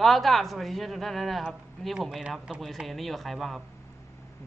ก็กราบสวัสดีทุกท่านนะครับวันนี้ผมเองนะครับตะกุยเคนี่อยู่กับใครบ้างครับ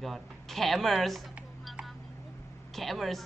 ยอดแคมเมอร์สแคมเมอร์ส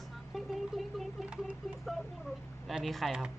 และอันนี้ใครครับ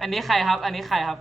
อันนี้ใครครับ อันนี้ใครครับ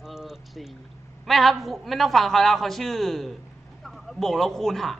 เออสี่ไม่ครับไม่ต้องฟังเขาแล้วเขาชื่อ โบกลบคูณหาร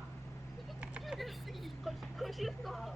เขาเขาชื่อสาม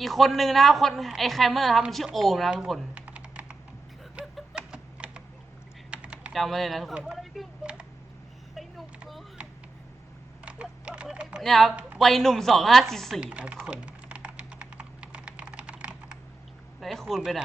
อีกคนนึงนะครับคนไอ้แคมเมอร์ครับมันชื่อโอมนะครับทุกคน จำไว้เลยนะทุกคนอะไรดุวะไอ้หนุ่มอะไรไอ้เนี่ยครับวัยหนุ่มสองห้าสี่สี่นะทุกคนแล้วไอ้คูณไปไหน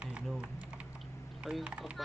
ไอ้นู่นเฮ้ยเข้าไป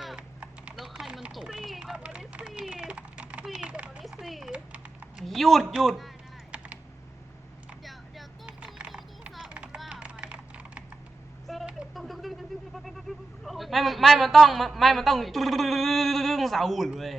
แล้วใครมันตกสี่กับอันนี้สี่สี่กับอันนี้สี่หยุดหยุด ไม่มันไม่มันต้องไม่มันต้องตึ้งตึ้งตึ้งตึ้งตึ้งสาหุ่นเว้ย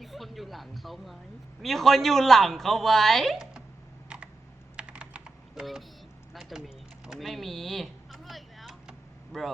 มีคนอยู่หลังเขาไหมมีคนอยู่หลังเขาไว้ เออ น่าจะมีเขาไม่มีเขาเลือกอีกแล้ว bro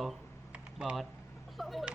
บอสสาบูรุ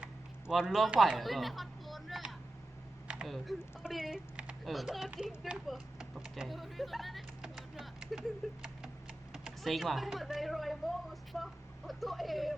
บอสเลิกปล่อยเหรเฮ้ยอในคอนโทรลด้วยอะเออเอาดีเออเออจริงด้วยปะตกใจเออมีคนได้ในคอนโทรลด้วยซิกว่ะ เหมือนในรอยโมสปะเอาตัวเอง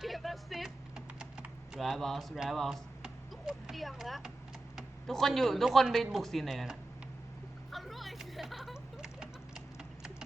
เก็บแอสซิส ไรบอสไรบอส ทุกคนเตียงแล้ว ทุกคนอยู่ทุกคนไปบุกซีนไหนกันอะ เขาเลือกอีกแล้ว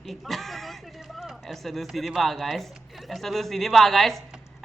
อีก เอาไปดูซีนีมา Absolute Cinema guys Absolute Cinema guys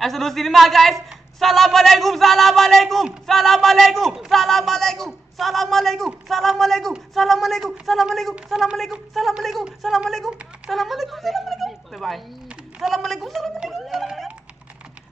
Absolute Cinema guys Salam alaikum Salam alaikum Salam alaikum Salam alaikum Salam alaikum Salam alaikum Salam alaikum Salam alaikum Salam alaikum Salam alaikum Salam alaikum Salam alaikum Salam alaikum บ๊ายบาย Salam alaikum Salam alaikum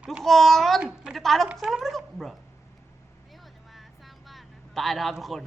ทุกคน มันจะตายแล้ว Salam alaikum bro นี่ผมจะมาสร้างบ้านนะตายนะครับทุกคน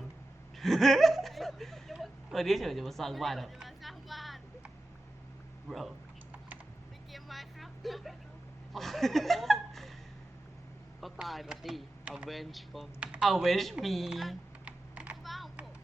วันนี้เฉยจะมาสร้างบ้านครับจะมาสร้างบ้าน bro ในเกมไมค์ครับเขาตายปาร์ตี้ avenge from Avenge me คือบ้านของผม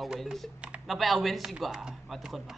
Avenge เราไป Avenge ดีกว่า มาทุกคนมา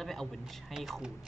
จะไปเอาเวนช์ให้คูณ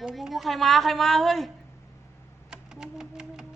ว้าวว้ใครมาใครมาเฮ้ย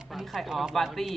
อันนี้ใครอ๋อปาร์ตี้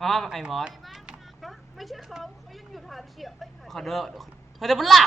อ๋อไอมอสฮะไม่ใช่เขาเขายังอยู่ฐานเขียวไอ้ยฐาขอเดอร์ขาเดอร์บุล่ะ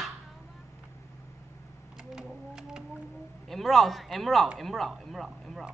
เอ็มรอลเอ็มรอลเอ็มรอลเอ็มรอลเอ็มรอล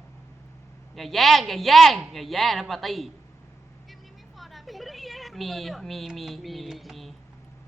อย่าแย่งอย่าแย่งอย่าแย่งนะปาร์ตี้เกมนี้ไม่พอดาเมจไม่ได้แย่งมีมีมีมีมี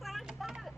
สร้างบ้าน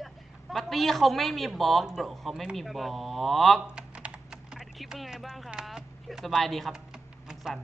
ปาร์ตี้เขาไม่มีบล็อกบรเขาไม่มีบล็อกคลิปเป็นไงบ้างครับสบายดีครับน้องสัน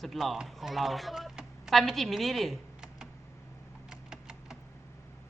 สุดหล่อของเรา สันมิจิมินี่ดิ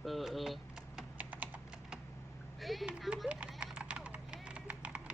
เออเออ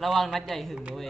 ระวังนัดใหญ่หึงด้วย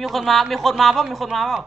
มีคนมา มีคนมาเปล่ามีคนมาเปล่า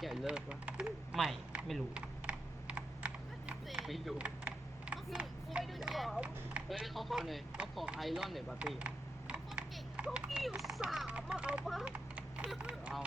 ใหญ่เลิกวะไม่ ไม่รู้ ไม่ดูต้องสูงไม่ดูขอเฮ้ยเขาขอหน่อยเขาขอไอรอนหน่อยปาร์ตี้เขาโคตรเก่งอะเขามีอยู่สามอะเอาปะเอา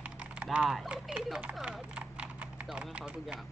ได้เขามีอยู่สามเจาะให้เขาทุกอย่าง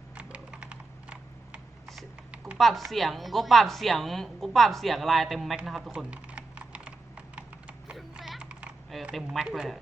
กูปรับเสียงกูปรับเสียงกูปรับเสียงลายเต็มแม็กนะครับทุกคนถึงแม็กเออเต็มแม็กเลยอะ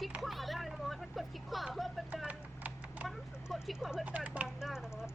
คลิกขวาได้นะมอสมันกดคลิกขวาเพื่อเป็นการมัน กดคลิกขวาเพื่อเป็นการบังหน้านะมอส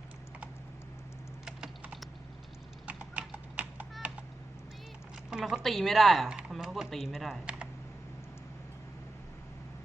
ตีทำไมเขาตีไม่ได้อะทำไมเขาก็ตีไม่ได้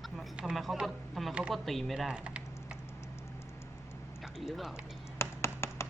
ทำไมทำไมเขาก็ทำไมเขาก็ตีไม่ได้ ไก่หรือเปล่า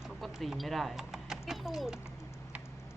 เขาก็ตีไม่ได้ที่ตูด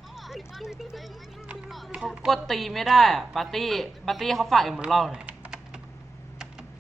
เขาบอกไอ้ก้อนไหนที่เขายังไม่มีคนก่อนเขาก็ตีไม่ได้อะปาร์ตี้ปาร์ตี้เขาฝากเอ็มเบอร์เล่าหน่อย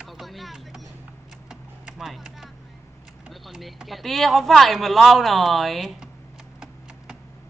เขาก็ไม่มีไม่ ปาตร์ตี้เขาฝากเอ็มเบอร์เล่าหน่อย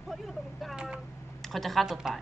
เขาอยู่ตรงกลางเขาจะฆ่าตัวตาย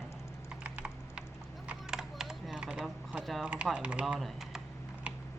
เนี่ยเขาจะเขาจะเขาฝากเอ็มเบอร์เล่าหน่อย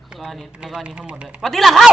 แล้วก็อันนี้แล้วก็อันนี้ทั้งหมดเลยปาร์ตี้หลังเข้า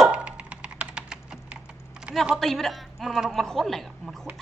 เนี่ยเขาตีไม่ได้มันมันมันโคตรแหลกอะมันโคตร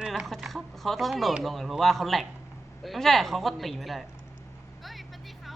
นี่นะเขาจะเขาเขาต้องโดดลงกันเพราะว่าเขาแหลกอ้ยไม่ใช่เขาก็ตีไม่ได้เฮ้ยปฏิเขา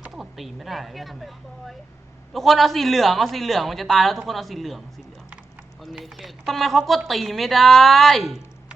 เขาต้องตีไม่ได้เรียว่ากทำไม บอย ทุกคนเอาสีเหลืองเอาสีเหลืองมันจะตายแล้วทุกคนเอาสีเหลืองสีเหลืองคอนเนเกตทำไมเขากดตีไม่ได้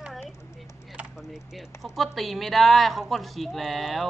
ไหนคอนเนเกตคอนเนเกตเขากดตีไม่ได้เขากดคลิกแล้ว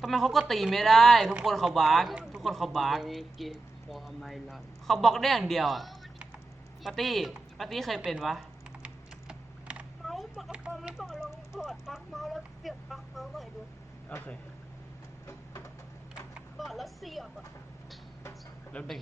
ทำไมเขาก็ตีไม่ได้ ทุกคนเขาบักทุกคนเขาบักเนเกต for my life เขาบล็อกได้อย่างเดียวอะปาร์ตี้ปาร์ตี้เคยเป็นปะเมาส์ปากกระป๋องแล้วก็ลองถอดปลั๊กเมาส์แล้วเสียบปลั๊กเมาส์หน่อยดูโอเค ถอดแล้วเสียบอะแล้วดึง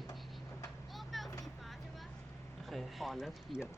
โอ้แมวสีฟ้าใช่ปะโอเคถอนแล้วเสียบ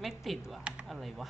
ไม่ติดวะอะไรวะ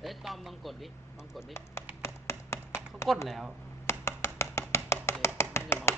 เอ้ยตอมลองกดดิลองกดดิเขากดแล้ว เอ้ยไม่จะลอง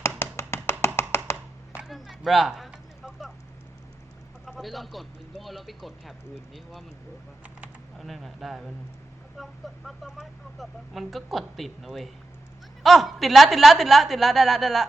บรา เขาก็ปากกระป๋องไม่ลองกด Windows แล้วไปกดแท็บอื่นนี่ว่ามันเวิร์กป่ะ เอาหนึ่งอะได้แป๊บนึง ลองกดเอาต่อมาเอากลับมามันก็กดติดนะเว้ยอ๋อติดแล้วติดแล้วติดแล้วติดแล้วได้แล้วได้แล้ว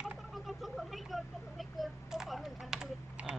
เอาต้องเอาต้องต้องกดให้เกินต้องกดให้เกินต้องขอหนึ่งอันคืนอ่า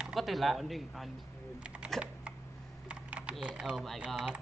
เขาก็ติดแล้ว ขอหนึ่งอันคืน yeah oh my god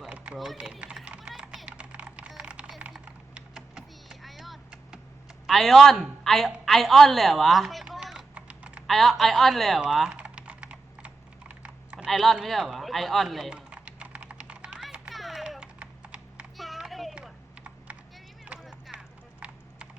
what broken ก็ได้เจ็ดเออเจ็ดสิบสี่ไอออนไอออน ไอไอออนเลยเหรอวะ ไอออนไอออนไอออนเลยเหรอวะมัน ไอรอนไม่ใช่เหรอวะไอออนเลยว้ายใครกาอะฟ้าเองอะเกมนี้ไม่รู้เลยกา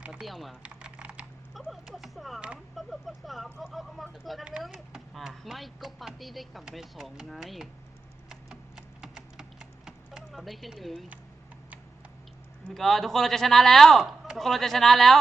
ปาร์ตี้เอามา เขาเพิ่งกดสามเขาเพิ่งกดสามเอาเอาเอามาเกินอันนึงอะไม่ก็ปาร์ตี้ได้กลับไปสองไงต้องเขานับได้แค่หนึ่งมีก็ทุกคนเราจะชนะแล้ว ทุกคนเราจะชนะแล้ว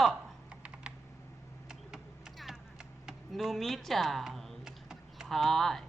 กาอะนูมิจ่าพายอ้าว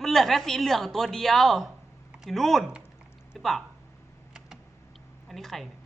มันเหลือแค่สีเหลืองตัวเดียวอยู่นู่นหรือเปล่า อันนี้ใครเนี่ย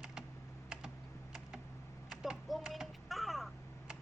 จบโกมินต้า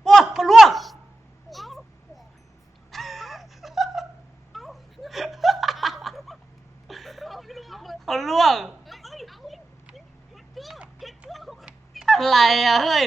โอ้ยเขาล่วงเอ้าเอ้าเอาเรื่องเลยเขาล่วงเอ้ยเอาเฮ็ดเกอร์เฮ็ดเกอร์อะไรอะเฮ้ย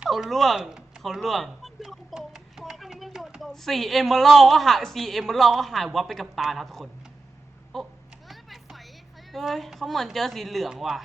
เขาล่วงเขาล่วงมันโยนตรงพออันนี้มันโยนตรง สีเอมเมอรัลก็หายสีเอมเมอรัลก็หายวับไปกับตานะครับทุกคนโอ้เขาจะไปสอยเขาจะเฮ้ยเขาเหมือนเจอสีเหลืองว่ะ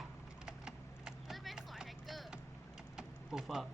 เขาจะไปสอยแฮกเกอร์โอ้ฟัง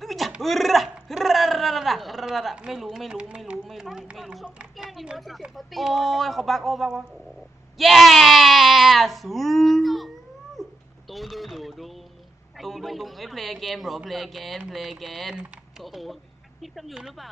ระระระระระระไม่รู้ไม่รู้ไม่รู้ไม่รู้ไม่รู้เขาแกล้งอยู่เฉยๆเขาตีโอ้ยเขาบักโอ้บักบัก yes อู้ดูดูดูดูตุ้งตุ้งตุ้งเอ้ย play again bro play again play again โอ้โหคลิปทำอยู่หรือเปล่า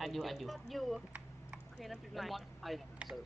อัดอยู่อัดอยู่อยู่โอเคนะปิดแล้วไมมอค์ดไอเสิร์ฟ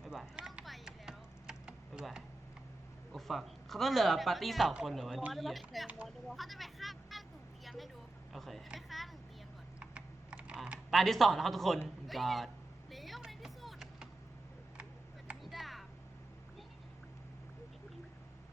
บ๊ายบายไม่ต้องไปแล้วบ๊ายบายโอ้ฟังเขาต้องเหลือปาร์ตี้สองคนเหรอวะดีอะเขาจะไปข้างข้างหนึ่งเตียงให้ดูโอเคจะไปข้างหนึ่งเตียงก่อนอะตาที่สองนะครับทุกคน god เร็วในที่สุดมันจะมีดาบ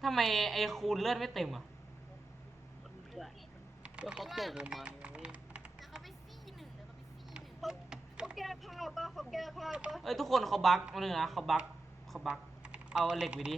ทำไมไอ้คูณเลือดไม่เต็มอะก็เขาตกลงมาไงเดี๋ย แก้ผ้าป่ะเขาแก้ผ้าป่ะเอ้ยทุกคนเขาบักมาหนึ่งนะเขาบักเขาบักเอาเหล็กไปดิ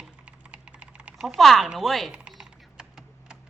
เขาฝากนะเว้ยซี่เดี๋ยว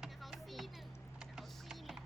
เดี๋ยวเขาซี่หนึ่งเดี๋ยวเขาซี่หนึ่ง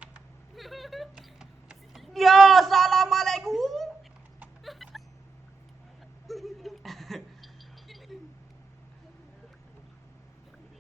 โยสลามอะลัยกุม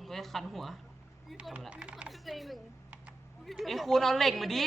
เฮ้ยคันหัวมีคนทำละมีคนสี่หนึ่งไอ้ยคูณเอาเหล็กมาดิ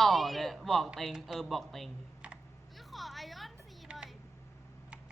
ต่อเลย บอกเต็งเออบอกเต็งเอ้ยขอไอรอนซีหน่อย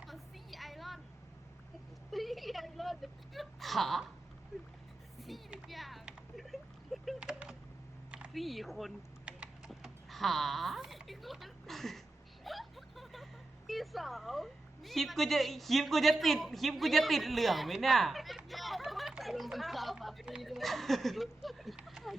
ขอซี่ไอรอนสี่ยังเลิศหาซี่ทุกอย่างสี่คนหาอีกคนพี่สาวคลิปกูจะคลิปกูจะติดคลิปกูจะติดเหลืองไหมเนี่ยลงไปสร้างปาร์ตี้ด้วย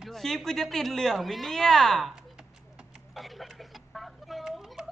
ด้วยคลิปกูจะติดเหลืองไหมเนี่ยเขา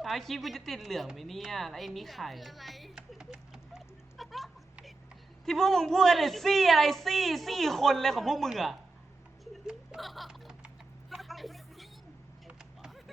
อ้าวคลิปกูจะติดเหลืองไหมเนี่ยแล้วไอ้นี่ใครคืออะไรที่พวกมึงพูดกันเนี่ยซี่อะไรซี่ซี่คนเลยของพวกมึงอะ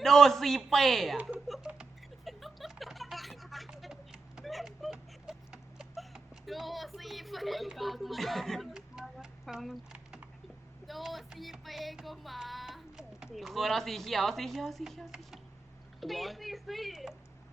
โดซีเป้อะโดซีเฟโดซีเฟก็มา ทุกคนเอาสีเขียวสีเขียวสีเขียวสีเขียวเรียบซีร้อยซีซี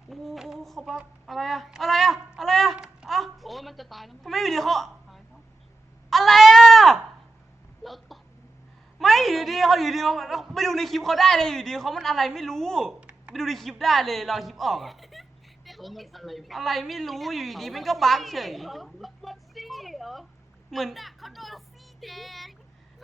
โอ้โหเขาบักอะไรอะอะไรอะอะไรอะเอ้าโอ้ยมันจะตายแล้วทำไมอยู่ดีเขาตายแล้วอะไรอะแล้วตกไม่อยู่ดีเขาอยู่ดีเขาไปดูในคลิปเขาได้เลยอยู่ดีเขามันอะไรไม่รู้ไปดูในคลิปได้เลยรอคลิปออกอะโอ้ยมันอะไรอะไรไม่รู้อยู่ดีมันก็บั๊กเฉยเหรอมันซีเหรอเหมือนน่ะเขาโดนซี่แดง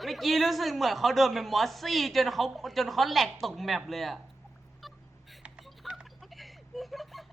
เมื่อกี้รู้สึกเหมือนเขาโดนเป็นมอสซี่จนเขาจนเขาแหลกตกแมปเลยอะ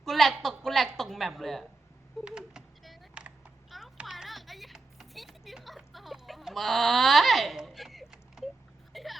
กูแหลกตกกูแหลกตกแมปเลยอะเอาต้องควายแล้วไอ้ยังซี่ที่เขาต่อไม่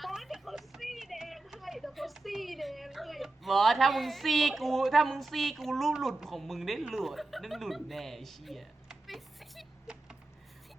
ตอนเดี๋ยวเขาซีแดงให้เดี๋ยวเขาซีแดงให้บอสถ้ามึงซี่กู ถ้ามึงซี่กูรูปหลุดของมึงได้หลุดได้หลุดแน่ไอ้เชี่ยไปซี่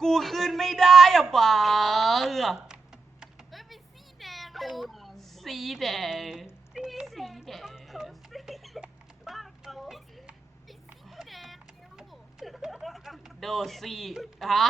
กูขึ้นไม่ได้อะป๋าเอ้ยไปซี่แดงเป็เร็นวลางสีแดงซีแดสีงแดงเขาซีบ้าเขาไปซี่แดงเร็วโดซีฮะ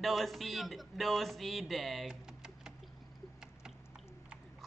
โดซีโดซีแดง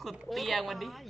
ขุดเตียงมันดิตาย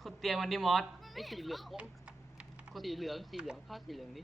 ขุดเตียงมันดิมอสไอ้สีเหลืองสีเหลืองสีเหลืองฆ่าสีเหลืองดิ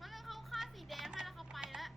มันเลยเขาฆ่าสี แดงให้แล้วเขาไปแล้ว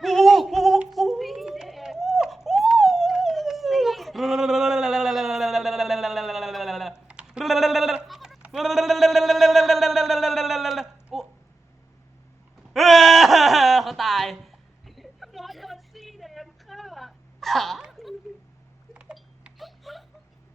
โอ้โหโอ้โหซีแดงโอ้เขาตายน้อยโดนซีแดงค่ะ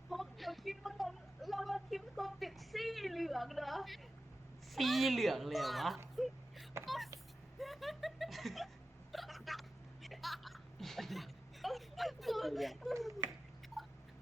พวกเราคิดว่าตอนเราเราคิดว่าตอนติดซีเหลืองนะสีเหลืองเลยเหรอวะ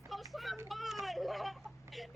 เขาสร้างบ้านแล้ว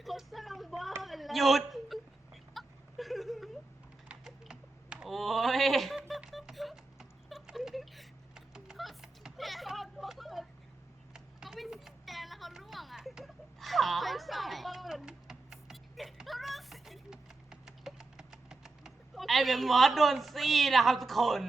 เขาสร้างบ้านแล้วหยุด โอ้ย เขาซี่แดงสร้างบ้านเขาเป็นซี่แดงแล้วเขาร่วงอะหาเขาสร้างบ้านเขาร่วงสี ไอเป็นมอสโดนซี่นะครับทุกคน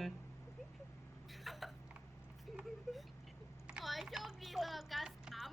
ขอให้โชคดีสำหรับการสาม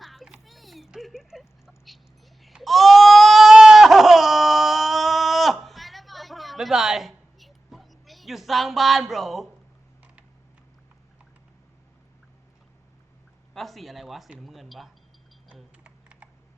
สามซี่โอ้ไปแล้วบายบ๊ายบาย หยุดสร้างบ้าน bro แล้วสีอะไรวะ สีน้ำเงินปะเออ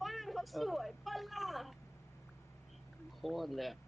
บ้านเขาสวยป้าล่ะ โคตรเลยอะ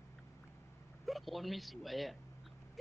โคตรไม่สวยอะ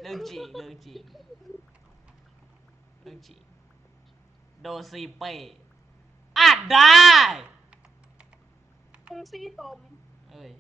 เรื่องจริงเรื่องจริงเรื่องจริงโดนซีเป้อาจได้ตรงซีตมเอ้ย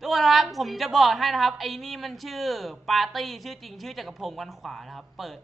ทุกคนครับผมจะบอกให้นะครับ ไอ้นี่มันชื่อปาร์ตี้ชื่อจริงชื่อจักรพงศ์วันขวานะครับ เปิด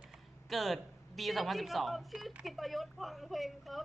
เกิดปีชื่อ2012 ชื่อกิตยศพังเพลงครับ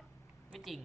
ไม่จริง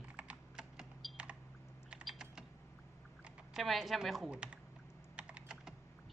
ใช่ไหมใช่ไหมขูด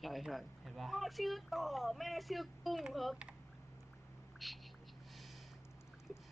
ใช่ใช่เห็นปะพ่อชื่อต่อแม่ชื่อกุ้งครับ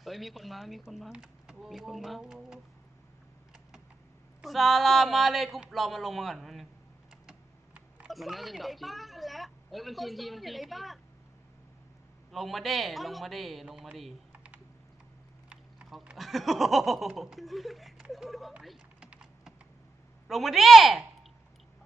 เฮ้ยมีคนมา มีคนมา มีคนมา ซาลามอะลัยกุมรอมันลงมาก่อนนิดนึงมันน่าจะอยู่ดับในบ้านแล้วเฮ้ยมันเขาทีนซ่ทีอนมันทีอยู่ในบ้าน ลงมาเด้ลงมาเด้ ลงมาดิเขา ลงมาดิ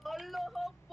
อัลโลฮฺโบ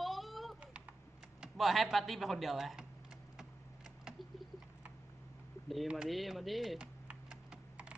บอกให้ปาร์ตี้ไปคนเดียวไงดีมาดีมาดี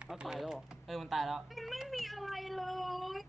เอาตายแล้วเหรอเออมันตายแล้วมันไม่มีอะไรเลย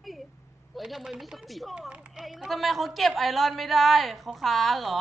เฮ้ยทำไมไม่สมันปีดสองไอ้แล้วทำไมเขาเก็บไอรอนไม่ได้เขาค้างเหรอ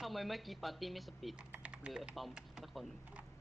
ทำไมเมื่อกี้ปาร์ตี้ไม่สปีดหรือตอมสักคน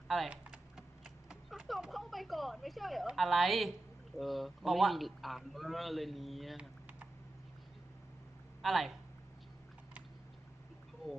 อะไร เขาตอบเข้าไปก่อนไม่ใช่เหรออะไร เออบอกว่าไม่มีอ่านเมอร์เลยเนี่ยอะไร โอ้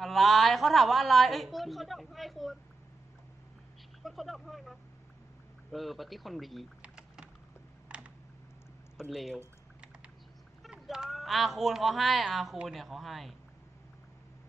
อะไรเขาถามว่าอะไรเอ้ยคุณเขาดอกให้คุณคุณเขาดอกให้นะเออปาร์ตี้คนดี คนเลวจ้าอาคูณเขาให้อาคูณเนี่ยเขาให้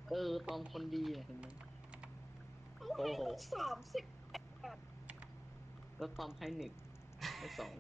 เออตอมคนดีเนี่ยเห็นไหมเขาให้ตั้งสามสิบแล้วตอมให้หนึ่งให้สอง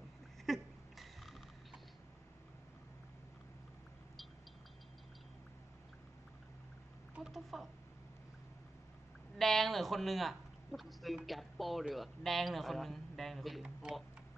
What the fuck แดงเหรือคนนึงอะซื้อแกปโป้ดีกว่าแดงเหลือคนนึงแดงเหลือคนนึงโอ้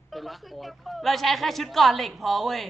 เป็นละโอ้เราใช้แค่ชุดก่อนเหล็กพอเว้ย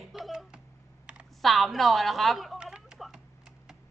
สามหน่อแล้วครับ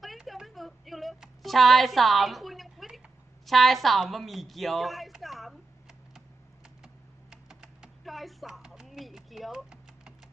เฮ้ยจะไม่รู้อยู่เลยชายสามคุณยังไม่ได้ชายสามบะหมี่เกี๊ยว ชายสามชายสามหมี่เกี๊ยว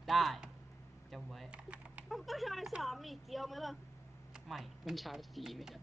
ได้จำไว้มันก็ชายสามหมี่เกี๊ยวไหมล่ะ ไม่ มันชาสีไหมครับ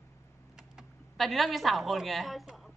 แต่นี้เรามีสามคนไงชายสาม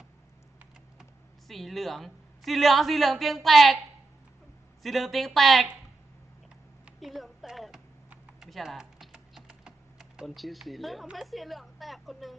สีเหลือง สีเหลือง สีเหลืองเตียงแตก สีเหลืองเตียงแตก สีเหลืองแตกไม่ใช่ละ คนชื่อสีเหแล้ลืวองทำให้สีเหลืองแตกคนหนึง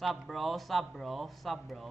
ซับ bro ซับ bro ซับ bro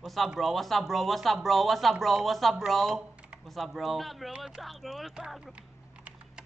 What's up bro What's up bro What's up bro What's up bro What's up bro What's up bro ตามเราตามเราตามเรา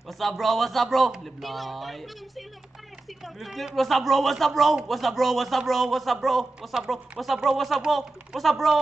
What's up bro What's up bro เรียบสีเหร้ลืองอแตยกหนึ่งสีเหลืองแตกสีเหลืองแตก What's up bro What's up bro What's up bro What's up bro What's up bro What's up bro What's up bro What's up bro What's up bro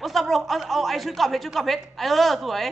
What's up bro เอาเอาไอชุดกรอบเพชรชุดกรอบเพชรเออสวย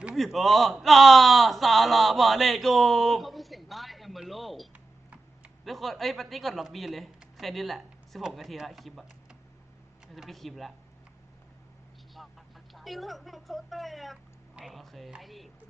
ดูพี่ฮะลาซาลามาเลกุมเขาเป็นเสียงใต้เอมเบโลทุกคนเอ้ยปาร์ตี้กดล็อบบี้เลยแค่นี้แหละ 16 นาทีละคลิปอะมันจะไปดคลิปละ สีเหลืองของเขาแตกอ๋อโอเค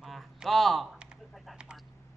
มา ก็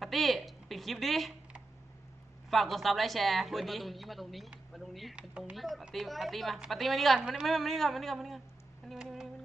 ปาร์ตี้ปิดคลิปดิ ฝากกดซับไลค์แชร์พูดมาดิตรงนี้มาตรงนี้มาตรงนี้มาตรงนี้ปาร์ตี้ปาร์ตี้มาปาร์ตี้มานี่ก่อนมานี่มามานี่ก่อนมานี่ก่อนมานี่ก่อนมานี่มานี่มานี่มานี่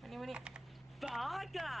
มานี่มานี่สากะ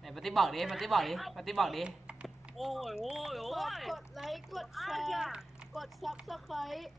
ไหนปาร์ตี้บอกดิปาร์ตี้บอกดิปาร์ตี้บอกดิโอ้ยโอ้ยกโอ้ดยกดไลค์กดแชอาจาร์กดซับสไครต์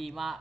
ดีมาก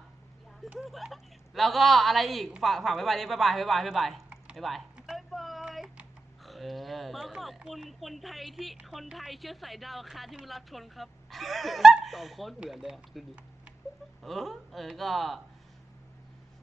แล้วก็อะไรอีกฝากฝากบ๊ายบายดิบ๊ายบายบ๊ายบายบ๊ายบายบ๊ายบายบ๊ายบายเออขอขอบคุณคนไทยที่คนไทยเชื้อสายดาวอังคารที่มารับชมครับตอบโคตรเหมือนเลยอะดูดิ เออเออก็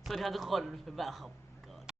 สวัสดีครับทุกคนบ๊ายบายครับ